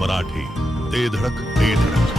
मराठी. ते धडक ते धडक.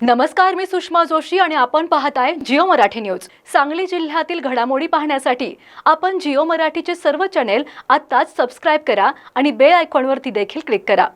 नमस्कार मी सुषमा जोशी आणि आपण पाहताय जिओ मराठी न्यूज. सांगली जिल्ह्यातील घडामोडी पाहण्यासाठी आपण जिओ मराठीचे सर्व चॅनेल आत्ताच सबस्क्राईब करा आणि बेल आयकॉनवरती देखील क्लिक करा.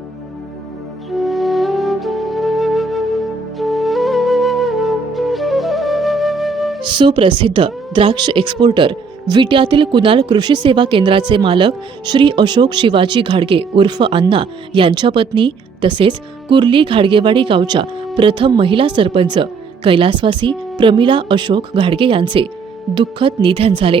सुप्रसिद्ध द्राक्ष एक्सपोर्टर विट्यातील कुणाल कृषी सेवा केंद्राचे मालक श्री अशोक शिवाजी घाडगे उर्फ अण्णा यांच्या पत्नी तसेच कुर्ली घाडगेवाडी गावच्या प्रथम महिला सरपंच कैलासवासी प्रमिला अशोक घाडगे यांचे दुःखद निधन झाले.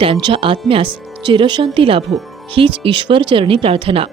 त्यांच्या आत्म्यास चिरशांती लाभो हीच ईश्वरचरणी प्रार्थना.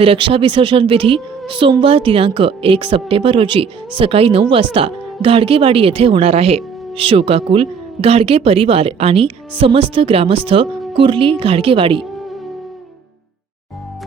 रक्षा विसर्जन विधी सोमवार दिनांक एक सप्टेंबर रोजी सकाळी नऊ वाजता घाडगेवाडी येथे होणार आहे. शोकाकुल घाडगे परिवार आणि समस्त ग्रामस्थ कुर्ली घाडगेवाडी.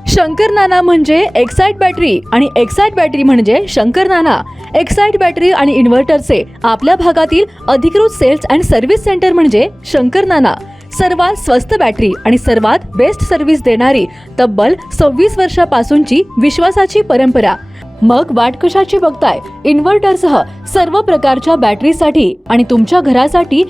शंकर नाना म्हणजे एक्साईट बॅटरी आणि एक्साईट बॅटरी म्हणजे शंकर नाना. एक्साईट बॅटरी आणि इन्व्हर्टरचे आपल्या भागातील अधिकृत सेल्स अँड सर्व्हिस सेंटर म्हणजे शंकर नाना. सर्वात स्वस्त बॅटरी आणि सर्वात बेस्ट सर्व्हिस देणारी तब्बल सव्वीस वर्षापासूनची विश्वासाची परंपरा. मग वाट कशाची बघताय? इन्व्हर्टरसह सर्व प्रकारच्या बॅटरीसाठी आणि तुमच्या घरासाठी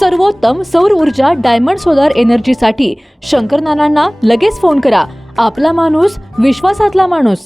सर्वोत्तम सौर ऊर्जा डायमंड सोलार एनर्जीसाठी शंकर नानांना लगेच फोन करा. आपला माणूस विश्वासातला माणूस.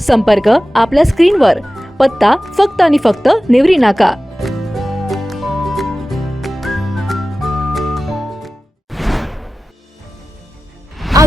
संपर्क आपल्या स्क्रीनवर. पत्ता फक्त आणि फक्त निवरी नाका.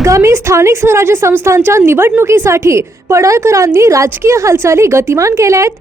आगामी स्थानिक स्वराज्य संस्थांच्या निवडणुकीसाठी पडळकरांनी राजकीय हालचाली गतिमान केल्या आहेत.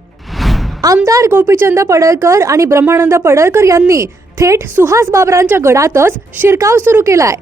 आमदार गोपीचंद पडळकर आणि ब्रह्मानंद पडळकर यांनी थेट सुहास बाबरांच्या गडातच शिरकाव सुरू केलाय.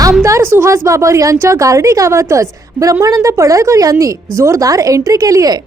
आमदार सुहास बाबर यांच्या गारडी गावातच ब्रह्मानंद पडळकर यांनी जोरदार एंट्री केली आहे.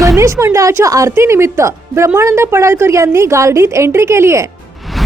गणेश मंडळाच्या आरतीनिमित्त ब्रह्मानंद पडळकर यांनी गार्डीत एंट्री केली आहे.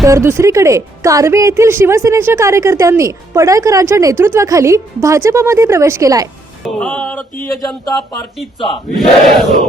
तर दुसरीकडे कार्वे येथील शिवसेनेच्या कार्यकर्त्यांनी पडळकरांच्या नेतृत्वाखाली भाजपमध्ये प्रवेश केलाय. भारतीय जनता पार्टीचा.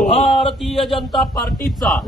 भारतीय जनता पार्टीचा.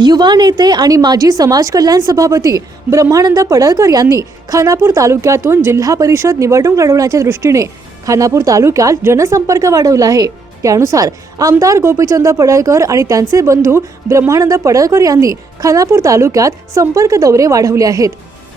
युवा नेते आणि माजी समाज कल्याण सभापती ब्रह्मानंद पडळकर यांनी खानापूर तालुक्यातून जिल्हा परिषद निवडणूक लढवण्याच्या दृष्टीने खानापूर तालुक्यात जनसंपर्क वाढवला आहे. त्यानुसार आमदार गोपीचंद पडळकर आणि त्यांचे बंधू ब्रह्मानंद पडळकर यांनी खानापूर तालुक्यात संपर्क दौरे वाढवले आहेत.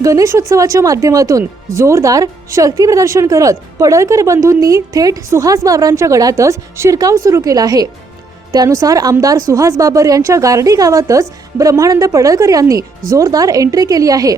गणेशोत्सवाच्या माध्यमातून जोरदार शक्ती प्रदर्शन करत पडळकर बंधूंनी थेट सुहास बाबरांच्या गडातच शिरकाव सुरू केला आहे. त्यानुसार आमदार सुहास बाबर यांच्या गारडी गावातच ब्रह्मानंद पडळकर यांनी जोरदार एंट्री केली आहे.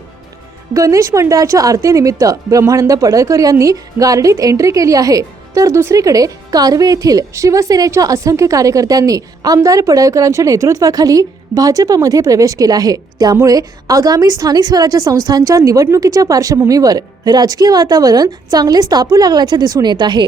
गणेश मंडळाच्या आरतीनिमित्त ब्रह्मानंद पडळकर यांनी गारडीत एंट्री केली आहे. तर दुसरीकडे कारवे येथील शिवसेनेच्या असंख्य कार्यकर्त्यांनी आमदार पडळकरांच्या नेतृत्वाखाली भाजपमध्ये प्रवेश केला आहे. त्यामुळे आगामी स्थानिक स्वराज्य संस्थांच्या निवडणुकीच्या पार्श्वभूमीवर राजकीय वातावरण चांगले तापू लागल्याचे दिसून येत आहे.